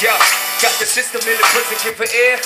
Yeah, got the system in the prison, give for air.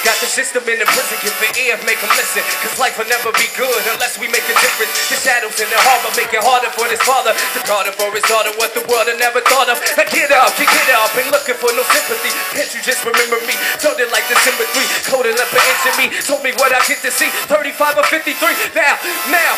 Got the system in the prison, give for ear, make them listen. Cause life will never be good unless we make a difference. The shadows in the harbor make it harder for this father to guard for his daughter what the world had never thought of. Now get up, you get up, ain't looking for no sympathy. Can't you just remember me? Told it like December 3, coding up an inch of me. Told me what I get to see, 35 or 53. Now, now,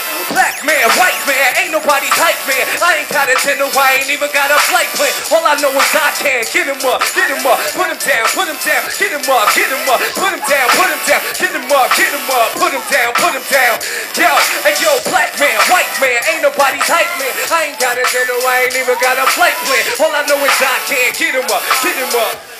nobody type man. I ain't got a tenner, I ain't even got a flight plan. All I know is I can get him up, get him up, put him down, put him down, get him up, get him up, put him down, put him down, get him up, get him up, put him down, put him down. Yo, hey yo, black man, white man, ain't nobody type man. I ain't got a tenner, I ain't even got a flight plan. All I know is I can get him up, get him up.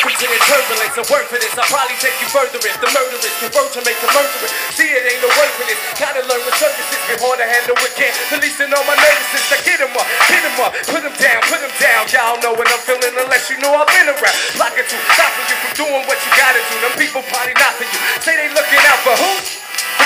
To the turbulence. I work for this. I'll probably take you further if the murderers convert to make a murderous. See, it ain't no work for this. Gotta learn with services. Been hard to handle can't. Policing all my nervousness. I get him up, get him up, put him down, put him down. Y'all know what I'm feeling unless you know I've been around. Blocking you, stopping you from doing what you gotta do. Them people probably not for you. Say they looking out for who?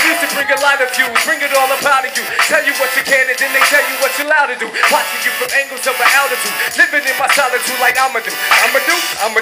Used to bring a lot of views, bring it all up out of you. Tell you what you can and then they tell you what you're allowed to do. Watching you from angles of an altitude. Living in my solitude like I'ma do. I'ma do, I'ma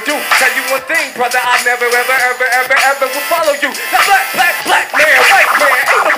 one thing, brother, I never, ever, ever, ever, ever will follow you. Now black, black, black man, white man, ain't no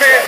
man.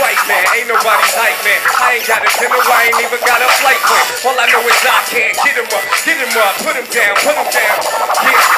white man, ain't nobody hype man. I ain't got a dinner, I ain't even got a flight plan. All I know is I can't get him up, get him up, put him down, put him down. Yeah.